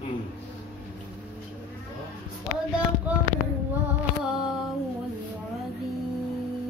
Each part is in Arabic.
Hmm.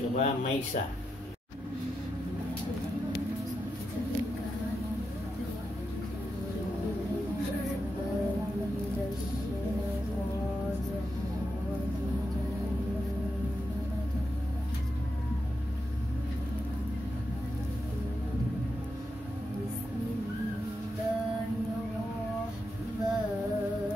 Coba Maisa.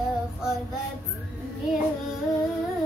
the Father, you.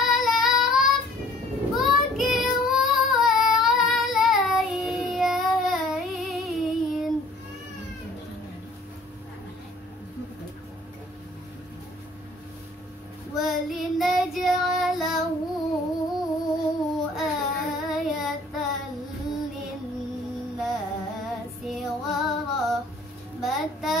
the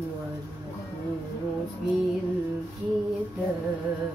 واذكر في الكتاب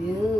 إذ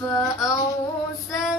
فأرسلنا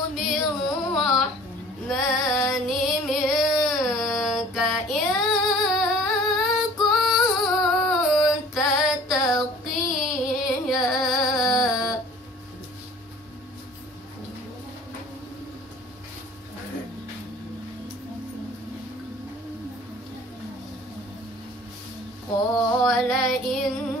قال إنما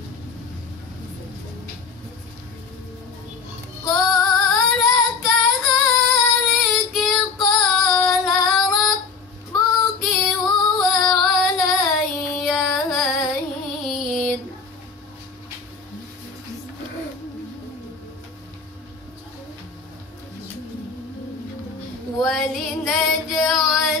ولنجعله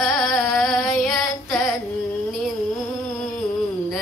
آية للناس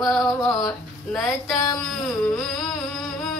ورحمة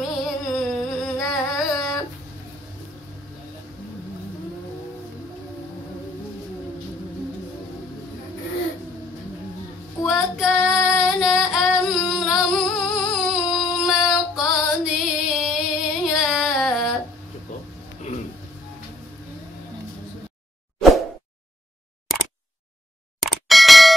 منا. وكان